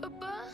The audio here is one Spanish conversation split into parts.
¿Papá?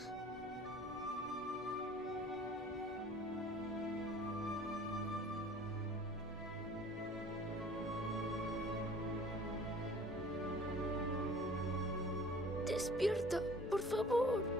Despierta, por favor.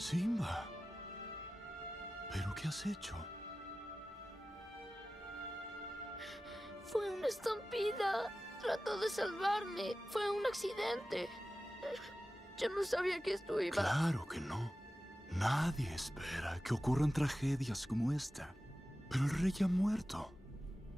Simba. ¿Pero qué has hecho? Fue una estampida. Trató de salvarme. Fue un accidente. Yo no sabía que esto iba. Claro que no. Nadie espera que ocurran tragedias como esta. Pero el rey ha muerto.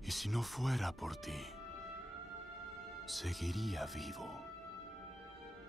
Y si no fuera por ti, seguiría vivo.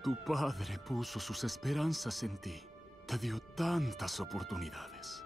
Tu padre puso sus esperanzas en ti. Te dio tantas oportunidades.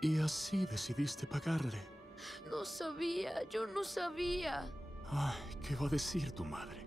Y así decidiste pagarle. No sabía, yo no sabía. Ay, ¿qué va a decir tu madre?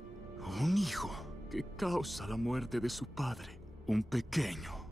Un hijo que causa la muerte de su padre. Un pequeño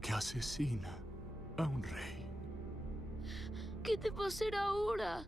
que asesina a un rey. ¿Qué te va a hacer ahora?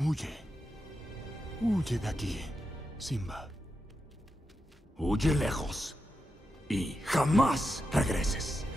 Huye. Huye de aquí, Simba. Huye lejos. Y jamás regreses.